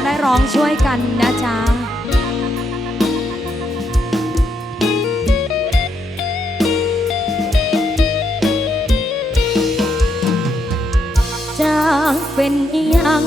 ใครร้องได้ร้องช่วยกันนะจ๊ะจากเป็นยัง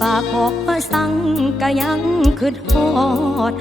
ปากบอกว่าสั่งก็ยังคือทอด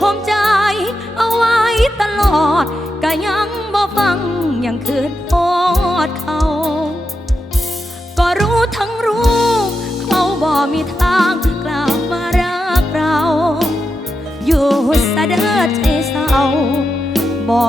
คมใจเอาไว้ตลอดก็ยังบ่ฟังยังคือทอดเขา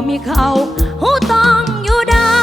มีเขาหูต้องอยู่ได้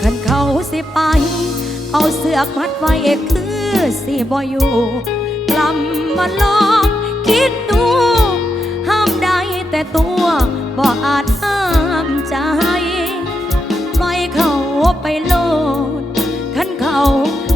ขันเขาสิไป เอาเสือกมัดไว้คือสิบ่อยู่กลับมาลองคิดดู ห้ามได้แต่ตัวบ่อาจห้ามใจปล่อยเขาไปโลดขันเขา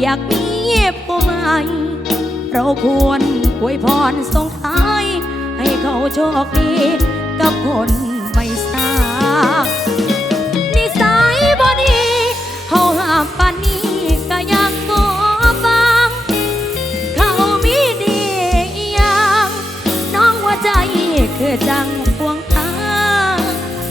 อยากมีผู้ใหม่เราควรอวยพรส่งท้าย ให้เขาโชคดี กับคนไม่สา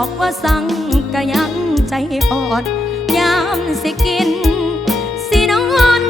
อกว่าสั่งก็ยังใจอ่อนยามสิกิน สินอน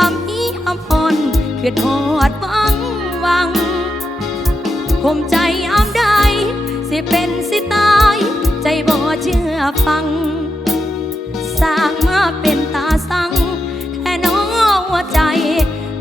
อำอีอำพรคือทอดหวังวังคมใจยามใดสิเป็นสิตาย ใจบ่เชื่อฟัง สร้างมาเป็นตาสังแค่น้อหัวใจ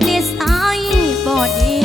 นิสัยบ่ดี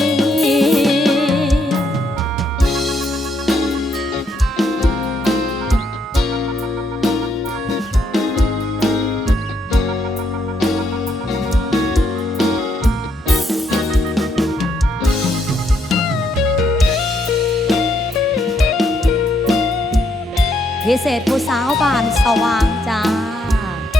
พิเศษผู้สาวบานสว่างจ้า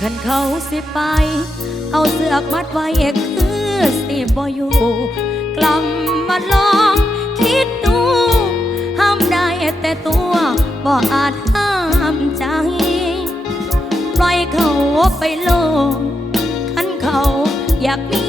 ขันเขาสิไป เอาเสือกมัดไว้คือสิบ่อยู่ กลับมาลองคิดดู ห้ามได้แต่ตัวบ่อาจห้ามใจ ปล่อยเขาไปโลดขันเขาอยากมี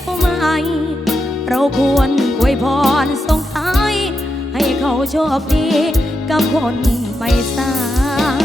ผู้ใหม่ เราควรอวยพรส่งท้าย ให้เขาโชคดีกับคนไม่สร้าง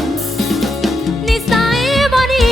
นิสัยบ่ดี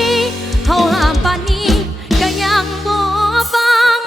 เขาห้ามปานนี้ก็ยังบ่ฟัง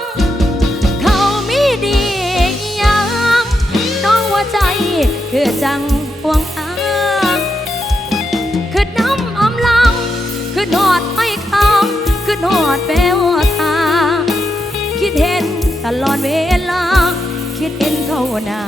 เขามีดียังน้องว่าใจคือจังห่วงทางคือน้ำอำลำคือหนอดไม่คำคือหนอดแววตาคิดเห็นต ลอดเวลา คิดเห็นเขาหน้า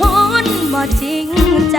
คนบ่จริงใจ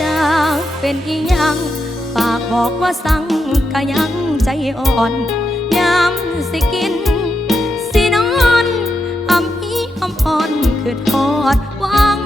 จะเป็นอีหยัง ปากบอกว่าสั่งก็ยังใจอ่อนยามสิกิน สินอนอำอีอำอ่อนคือทอดหวัง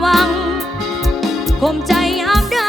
หวังคมใจยามใด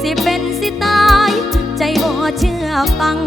สิเป็นสิตาย ใจบ่เชื่อฟัง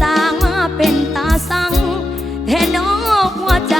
สร้างมาเป็นตาสัง แทนนอกหัวใจ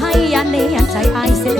ให้อันละกินหอดว่าไทยยันเนียนใจอายสิลื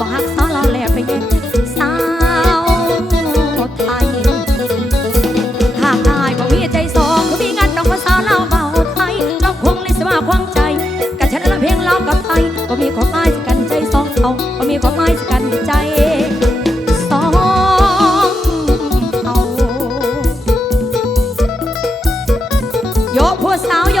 สาวโย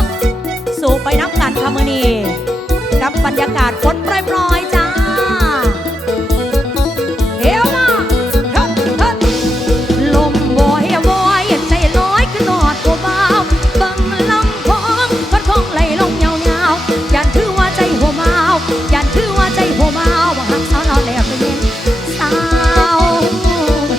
ก สู่ไปน้ำกันคามือนีกับบรรยากาศฝนปล่อย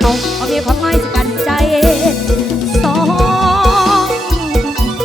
เอาเอาเมียวามหมายสกันใจสอง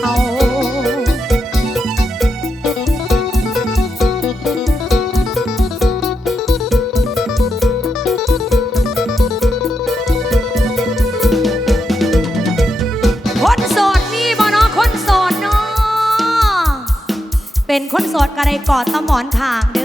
เอาคนสดมีบ่เนาคนสดเนอะเป็นคนสดกระไรกอดสมอนทางเด้อ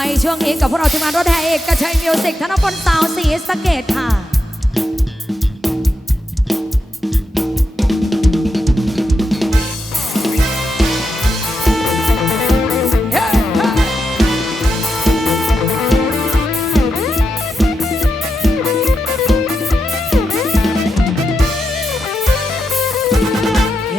ไปช่วงนี้กับพวกเราทีมงานรถแห่เอกกระชัยมิวสิกธนพลสาวสีสเกตค่ะ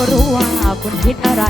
ก็รู้ว่าคุณคิดอะไร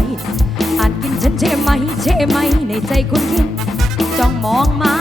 อ่านกินฉันใช่ไหม เช่ไหมในใจคุณคิดจ้องมองมา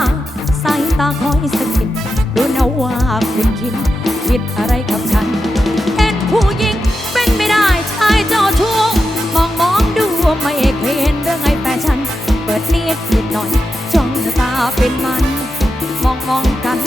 สายตาคอยสะกิดรู้นะว่าคุณคิดคิดอะไรกับฉันเป็นผู้หญิงเป็นไม่ได้ชายเจ้าชู้มองมองดูไม่เคยเห็นเรื่องไอ้แฟชันเปิดนิดนิดหน่อยจ้องตาเป็นมัน มองมองกัน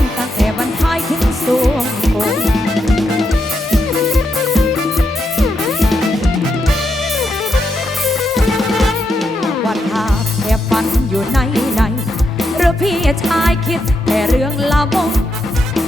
พี่ชายคิดแต่เรื่องละมง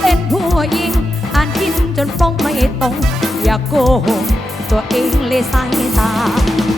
เป็นผู้หญิงอ่านกินจนฟงไม่ตรง อย่าโกหกตัวเองเลยใส่ตา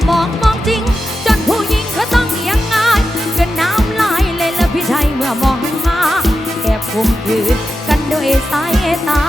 มองมองจริง จนผู้หญิงเขาต้องเอียังไงเกินน้ำลายเลยละพี่ชายเมื่อมองหาแอบคุมขืนกันด้วยสายตา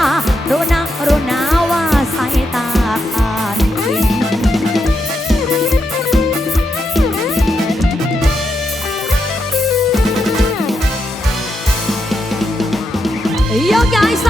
รู้นักรู้นาว่าสายตาขาด your guys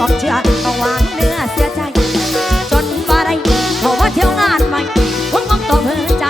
วมเชื่อต้องวางเนื้อเสียใจ จนบ่ได้เขาว่าเที่ยวงานใหม่ผมมองต่อเพื่อใจ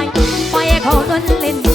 ไปเขาดนเล่น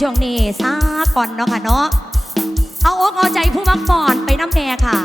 ช่วงนี้ซาก่อนเนาะค่ะเนาะเอาอกเอาใจผู้มักฟอนไปน้ำแน่ค่ะ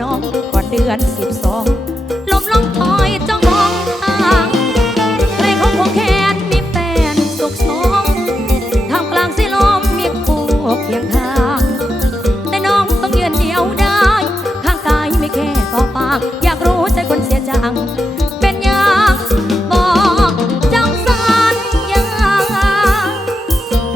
น้องก่อนเดือนสิบสอง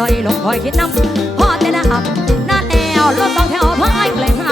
ซอยลงคอยคิดน้ำพอแต่ละหับน้าแนวรถสองแถวพายแกล้า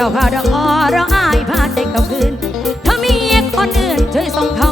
เกี่ยวข้าดอกอ้อเราอายพาใจเขาคืนถ้ามีคนอื่นช่วยส่งเขา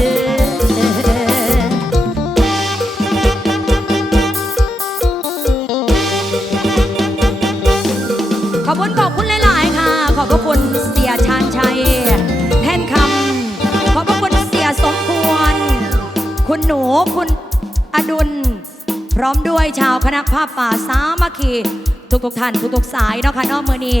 ทุกท่านทุกๆสายเนาะค่ะนอกมือนี้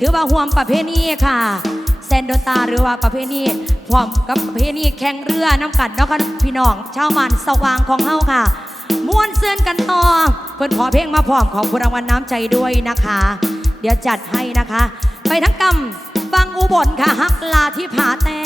ถือว่าห่วมประเพณีค่ะเซนโดนตาหรือว่าประเพณีพร้อมกับประเพณีแข่งเรือน้ำกัดเนาะค่ะพี่น้องชาวมันสว่างของเฮาค่ะม้วนเสื้นกันต่อเพิ่นขอเพลงมาพร้อมของพลังวันน้ำใจด้วยนะคะ เดี๋ยวจัดให้นะคะ ไปทั้งกำฟังอุบลค่ะฮักลาที่ผาแต่